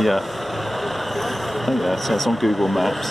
Yeah. Oh yeah, so it's on Google Maps.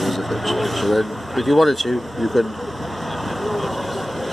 There's a picture. So then, if you wanted to, you could.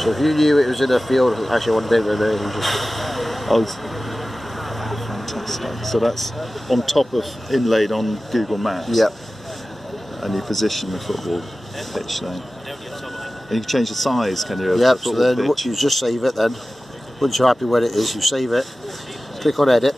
So if you knew it was in a field, actually one down there, you just Oh, it's- fantastic. So that's on top of inlaid on Google Maps. Yep. And you position the football pitch then. And you can change the size, can you? of Yep. the So then, pitch? you just save it. Then, once you're happy where it is, you save it. Click on edit.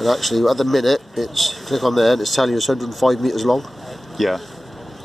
And actually, at the minute, it's click on there, and it's telling you it's 105 meters long. Yeah.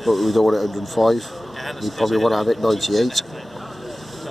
but we don't want it 105. We probably want to have it 98.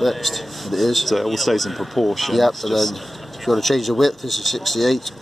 Next, and it is. So it all stays in proportion. Yep, It's and then if you want to change the width, this is 68.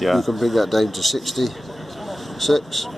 yeah. You can bring that down to 66. You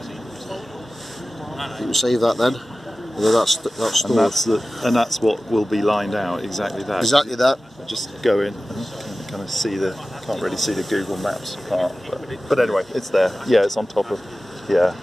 can save that then, and then that's that's and that's the and that's what will be lined out exactly that. exactly that. Just go in and kind of see the can't really see the Google Maps part, but, but anyway, it's there. Yeah, it's on top of yeah.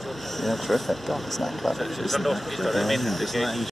Yeah, terrific. God, isn't that clever? Isn't it?